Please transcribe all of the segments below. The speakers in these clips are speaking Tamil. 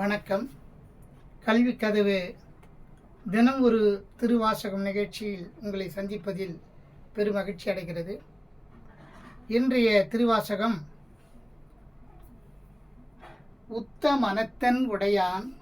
வணக்கம். கல்வி கதவு. தினம் ஒரு திருவாசகம் நிகழ்ச்சியில் உங்களை சந்திப்பதில் பெருமகிழ்ச்சி அடைகிறது. இன்றைய திருவாசகம் உத்த மனத்தன் உடையான்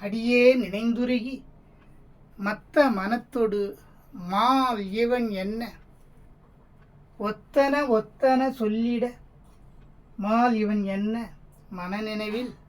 அடியே நினைந்துருகி மத்த மனத்தொடு மால் இவன் என்ன? ஒத்தன ஒத்தன சொல்லிட மால் இவன் என்ன? மனநினைவில்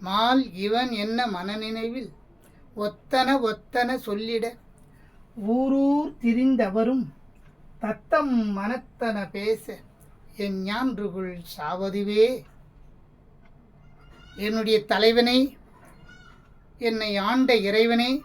மால் இவன் என்ன மனநினைவில்? ஒத்தன ஒத்தன சொல்லிட. ஊரூர் திரிந்தவரும் தத்தம் மனத்தன பேச. என் ஞான்றுகுள் சாவதுவே. என்னுடைய தலைவனை என்னை ஆண்ட இறைவனே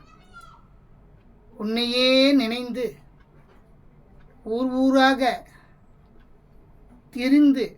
உன்னையே நினைந்து ஊர் ஊராக திரிந்து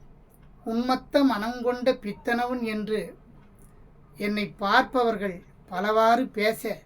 உன்மத்த மனங்கொண்ட பித்தனவன் என்று என்னை பார்ப்பவர்கள் பலவாறு பேச.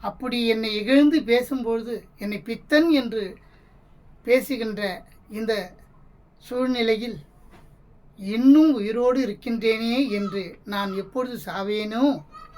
அப்படி என்னை இகழ்ந்து பேசும்பொழுது என்னை பித்தன் என்று பேசுகின்ற இந்த சூழ்நிலையில் இன்னும் உயிரோடு இருக்கின்றேனே என்று நான் எப்பொழுது சாவேனோ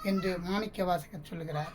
என்று மாணிக்க வாசகர் சொல்கிறார்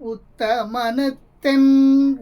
உத்தமனத்தன்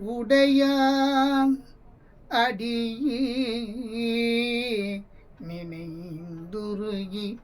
உடையான் அடியே நினைந்துருகி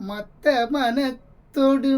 மத்த மனத்தோடு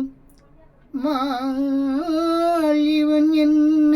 மாழிவன் என்ன?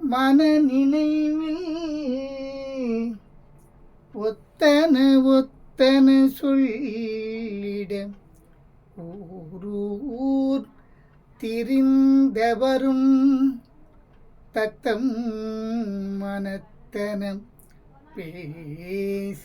மன நினைவில் ஒத்தன ஒத்தன சொல்லிட ஊரூர் திரிந்தவரும் தத்தம் மனத்தனம் பேச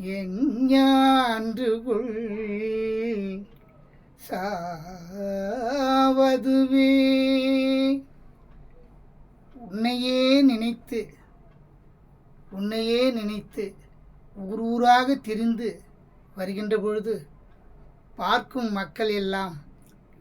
எஞ்ஞான்றுகுள் சாவதுவே. உன்னையே நினைத்து உன்னையே நினைத்து ஊர் ஊராக திரிந்து வருகின்ற பொழுது பார்க்கும் மக்கள் எல்லாம்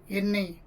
என்னை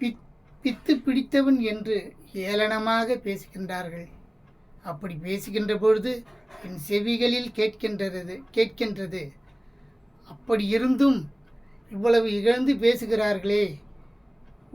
பித் பித்து பிடித்தவன் என்று ஏளனமாக பேசுகின்றார்கள். அப்படி பேசுகின்ற பொழுது என் செவிகளில் கேட்கின்றது கேட்கின்றது. அப்படி இருந்தும் இவ்வளவு இகழ்ந்து பேசுகிறார்களே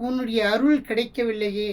உன்னுடைய அருள் கிடைக்கவில்லையே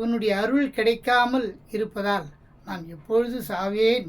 உன்னுடைய அருள் கிடைக்காமல் இருப்பதால் நான் எப்பொழுது சாவேன்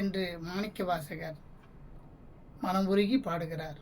என்று மாணிக்க வாசகர் மனம் உருகி பாடுகிறார்.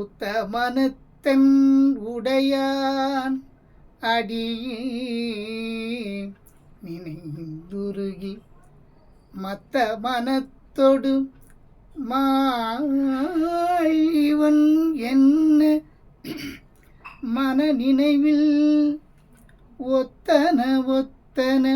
உத்த மனத்தன் உடையான் அடியே நினைந்துருகி மத்த மனத்தொடு மாய்வன் என்ன மன நினைவில் ஒத்தன ஒத்தன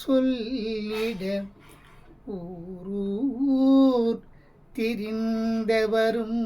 சொல்லிட ஊரூர் திரிந்தவரும்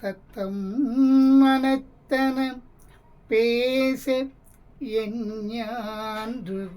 தத்தம் மனத்தன பேச எஞ்ஞான்றுகுள்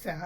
சாவதுவே.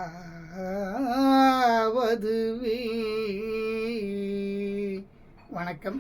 வணக்கம்.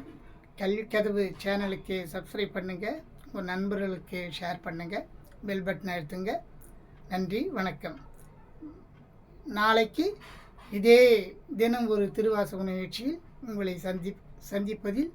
கல்வி கதவு சேனலுக்கு சப்ஸ்கிரைப் பண்ணுங்கள் உங்கள் நண்பர்களுக்கு ஷேர் பண்ணுங்கள் பெல் பட்டனை அழுத்துங்க. நன்றி வணக்கம். நாளைக்கு இதே தினம் ஒரு திருவாசக நிகழ்ச்சியில் உங்களை சந்தி சந்திப்பதில்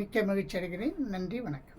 மிக்க மகிழ்ச்சி அடைகிறேன். நன்றி வணக்கம்.